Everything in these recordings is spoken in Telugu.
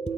హాయ్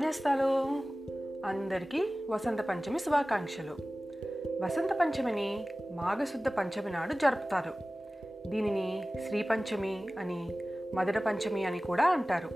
నేస్తాలు. అందరికీ వసంత పంచమి శుభాకాంక్షలు. వసంత పంచమిని మాఘశుద్ధ పంచమి నాడు జరుపుతారు. దీనిని శ్రీ పంచమి అని మధుర పంచమి అని కూడా అంటారు.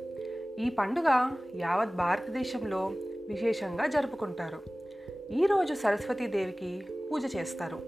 ఈ పండుగ యావత్ భారతదేశంలో విశేషంగా జరుపుకుంటారు. ఈరోజు సరస్వతీదేవికి పూజ చేస్తారు.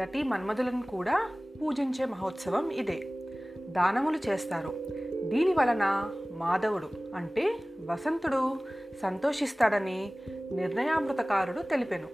రతి మన్మధులను కూడా పూజించే మహోత్సవం ఇదే. దానములు చేస్తారు. దీని వలన మాధవుడు అంటే వసంతుడు సంతోషిస్తాడని నిర్ణయామృతకారుడు తెలిపెను.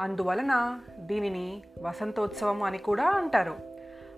అందువలన దీనిని వసంతోత్సవం అని కూడా అంటారు.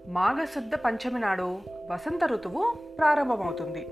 మాఘశుద్ధ పంచమి నాడు వసంత ఋతువు ప్రారంభమవుతుంది.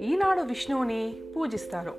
ఈనాడు విష్ణువుని పూజిస్తారు.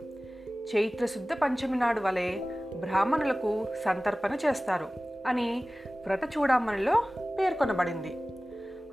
చైత్రశుద్ధ పంచమి నాడు వలె బ్రాహ్మణులకు సంతర్పణ చేస్తారు అని వ్రత చూడమ్మనిలో పేర్కొనబడింది.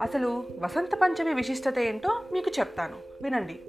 అసలు వసంత పంచమి విశిష్టత ఏంటో మీకు చెప్తాను. వినండి.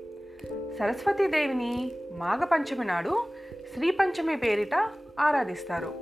సరస్వతీదేవిని మాఘపంచమి నాడు శ్రీ పంచమి పేరిట ఆరాధిస్తారు.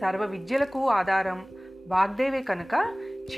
సర్వ విద్యలకు ఆధారం వాగ్దేవి కనుక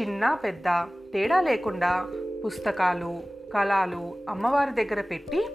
చిన్న పెద్ద తేడా లేకుండా పుస్తకాలు కళాలు అమ్మవారి దగ్గర పెట్టి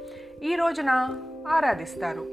ఈ రోజున ఆరాధిస్తారు.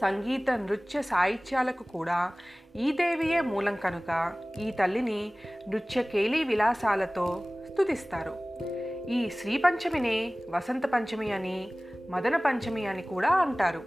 సంగీత నృత్య సాహిత్యాలకు కూడా ఈ దేవియే మూలం కనుక ఈ తల్లిని నృత్య కేలీ విలాసాలతో స్తుతిస్తారు. ఈ శ్రీ పంచమిని వసంత పంచమి అని మదన పంచమి అని కూడా అంటారు.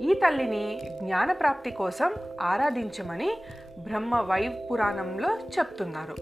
ఈ తల్లిని జ్ఞానప్రాప్తి కోసం ఆరాధించమని బ్రహ్మ వైవ్ పురాణంలో చెప్తున్నారు.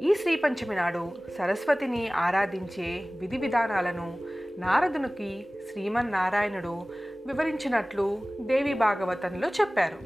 ఈ శ్రీ పంచమి నాడు సరస్వతిని ఆరాధించే విధి విధానాలను నారదునికి శ్రీమన్నారాయణుడు వివరించినట్లు దేవి భాగవతంలో చెప్పారు.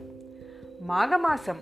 మాఘమాసం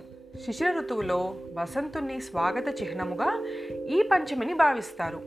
శిశిర ఋతువులో వసంతుని స్వాగత చిహ్నముగా ఈ పంచమిని భావిస్తారు.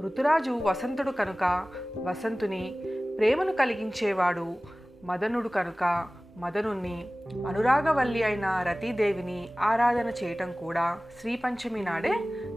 ఋతురాజు వసంతుడు కనుక వసంతుని ప్రేమను కలిగించేవాడు మదనుడు కనుక మదనుణ్ణి అనురాగవల్లి అయిన రతీదేవిని ఆరాధన చేయటం కూడా శ్రీ పంచమి నాడే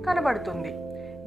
కనబడుతుంది.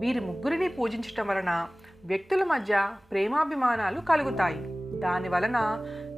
వీరి ముగ్గురిని పూజించటం వలన వ్యక్తుల మధ్య ప్రేమాభిమానాలు కలుగుతాయి. దాని వలన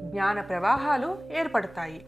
జ్ఞాన ప్రవాహాలు ఏర్పడతాయి.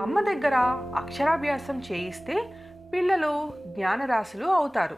అమ్మ దగ్గర అక్షరాభ్యాసం చేయిస్తే పిల్లలు జ్ఞానరాశులు అవుతారు.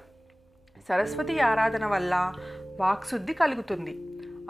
సరస్వతి ఆరాధన వల్ల వాక్శుద్ధి కలుగుతుంది.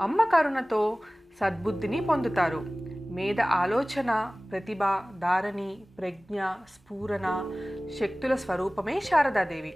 అమ్మ కరుణతో సద్బుద్ధిని పొందుతారు. మేధ ఆలోచన ప్రతిభ ధారణి ప్రజ్ఞ స్ఫూరణ శక్తుల స్వరూపమే శారదాదేవి.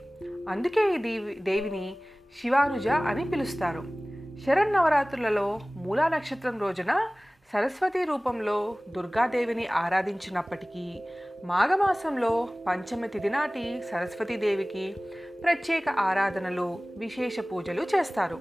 అందుకే ఈ దేవి దేవిని శివానుజ అని పిలుస్తారు. శరన్నవరాత్రులలో మూలా నక్షత్రం రోజున సరస్వతి రూపంలో దుర్గాదేవిని ఆరాధించినప్పటికీ మాఘమాసంలో పంచమి తిథి నాటి సరస్వతీదేవికి ప్రత్యేక ఆరాధనలు విశేష పూజలు చేస్తారు.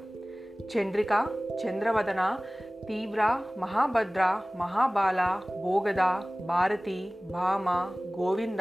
చంద్రిక చంద్రవదన తీవ్ర మహాభద్ర మహాబాల భోగద భారతి భామ గోవింద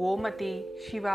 గోమతి శివ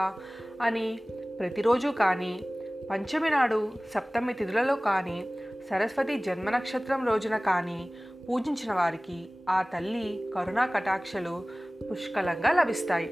అని ప్రతిరోజు కానీ పంచమి నాడు సప్తమి తిథులలో కానీ సరస్వతి జన్మ నక్షత్రం రోజున కానీ పూజించిన వారికి ఆ తల్లి కరుణా కటాక్షలు పుష్కలంగా లభిస్తాయి.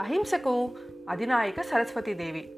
అహింసకు అధినాయక సరస్వతీదేవి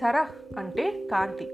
సర అంటే కాంతి.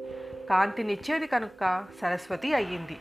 కాంతినిచ్చేది కనుక సరస్వతి అయ్యింది.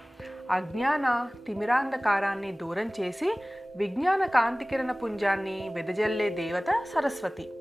అజ్ఞాన తిమిరాంధకారాన్ని దూరం చేసి విజ్ఞాన కాంతికిరణ పుంజాన్ని వెదజల్లే దేవత సరస్వతి.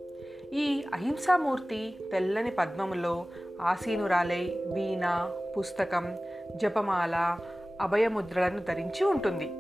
ఈ అహింసామూర్తి తెల్లని పద్మములో ఆసీనురాలై వీణ పుస్తకం జపమాల అభయముద్రలను ధరించి ఉంటుంది.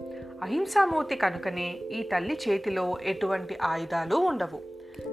అహింసామూర్తి కనుకనే ఈ తల్లి చేతిలో ఎటువంటి ఆయుధాలు ఉండవు.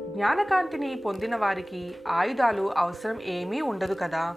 జ్ఞానకాంతిని పొందిన వారికి ఆయుధాలు అవసరం ఏమీ ఉండదు కదా.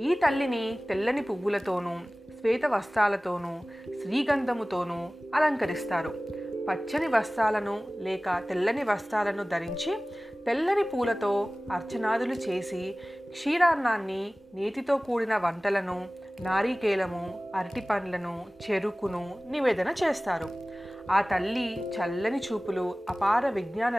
ఈ తల్లిని తెల్లని పువ్వులతోనూ శ్వేత వస్త్రాలతోనూ శ్రీగంధముతోనూ అలంకరిస్తారు. పచ్చని వస్త్రాలను లేక తెల్లని వస్త్రాలను ధరించి తెల్లని పూలతో అర్చనాదులు చేసి క్షీరాన్నాన్ని నీటితో కూడిన వంటలను నారీకేలము అరటి పండ్లను చెరుకును నివేదన చేస్తారు. ఆ తల్లి చల్లని చూపులు అపార విజ్ఞాన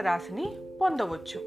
రాశిని పొందవచ్చు.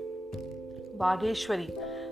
వాగేశ్వరి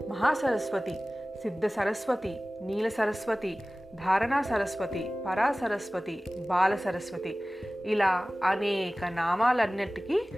మహాసరస్వతి సిద్ధ సరస్వతి నీల సరస్వతి ధారణా సరస్వతి పరా సరస్వతి బాల సరస్వతి ఇలా అనేక నామాలన్నిటికీ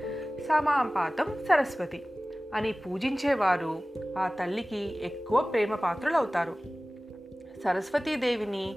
సమాపాతం సరస్వతి అని పూజించేవారు ఆ తల్లికి ఎక్కువ ప్రేమ పాత్రులవుతారు సరస్వతీదేవిని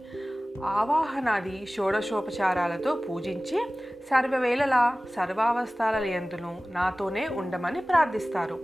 ఆవాహనాది షోడశోపచారాలతో పూజించి సర్వవేళలా సర్వావస్థాల ఎందును నాతోనే ఉండమని ప్రార్థిస్తారు.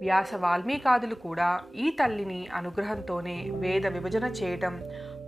వ్యాస వాల్మీకాదులు కూడా ఈ తల్లిని అనుగ్రహంతోనే వేద విభజన చేయటం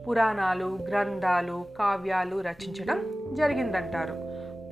పురాణాలు గ్రంథాలు కావ్యాలు రచించడం జరిగిందంటారు.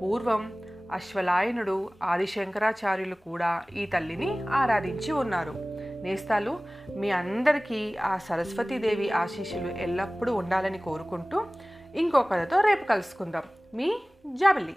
పూర్వం అశ్వలాయనుడు ఆదిశంకరాచార్యులు కూడా ఈ తల్లిని ఆరాధించి ఉన్నారు. నేస్తాలు మీ అందరికీ ఆ సరస్వతీదేవి ఆశీస్సులు ఎల్లప్పుడూ ఉండాలని కోరుకుంటూ ఇంకో కథతో రేపు కలుసుకుందాం. మీ జాబిల్లి.